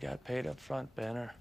got paid up front, Banner.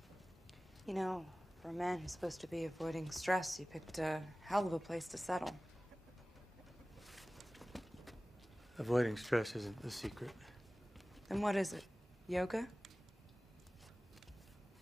You know, for a man who's supposed to be avoiding stress, you picked a hell of a place to settle. Avoiding stress isn't the secret. Then what is it? Yoga?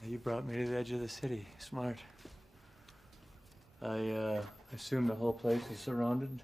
You brought me to the edge of the city. Smart. I, uh, assume the whole place is surrounded.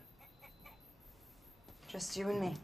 Just you and me.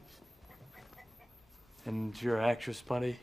And your actress buddy?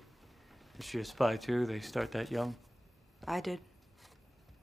Is she a spy too? They start that young? I did.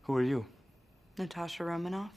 Who are you? Natasha Romanoff.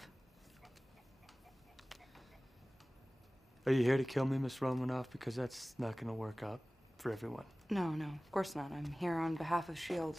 Are you here to kill me, Miss Romanoff? Because that's not gonna work out for everyone. No, no, of course not. I'm here on behalf of S.H.I.E.L.D.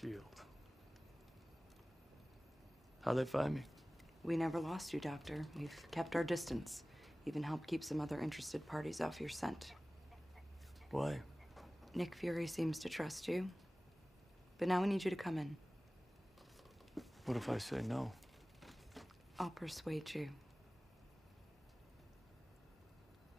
Shield. How'd they find me? We never lost you, Doctor. We've kept our distance. Even helped keep some other interested parties off your scent. Why? Nick Fury seems to trust you. But now we need you to come in. What if I say no? I'll persuade you.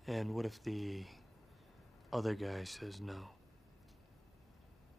And what if the other guy says no?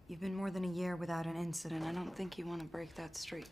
You've been more than a year without an incident. I don't think you want to break that streak.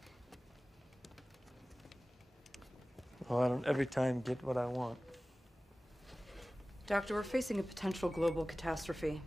Well, I don't every time get what I want. Doctor, we're facing a potential global catastrophe.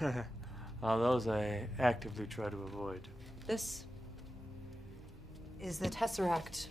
All those I actively try to avoid. This is the Tesseract.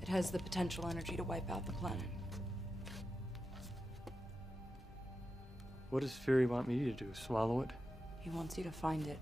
It has the potential energy to wipe out the planet. What does Fury want me to do? Swallow it? He wants you to find it.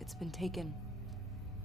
It's been taken.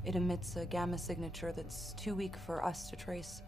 It emits a gamma signature that's too weak for us to trace.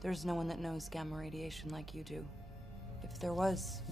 There's no one that knows gamma radiation like you do. If there was,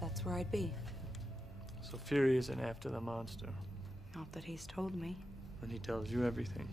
that's where I'd be. So Fury isn't after the monster. Not that he's told me. And he tells you everything.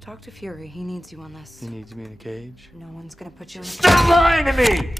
Talk to Fury. He needs you on this. He needs me in a cage. No one's gonna put you in. Stop lying to me!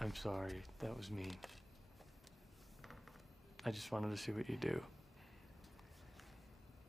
I'm sorry. That was mean. I just wanted to see what you do.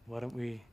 Why don't we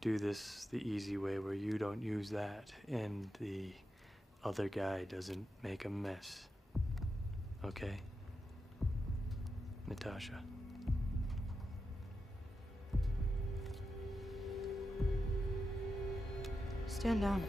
do this the easy way where you don't use that and the other guy doesn't make a mess? Okay? Natasha. Stand down.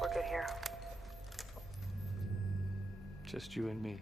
We're good here. Just you and me.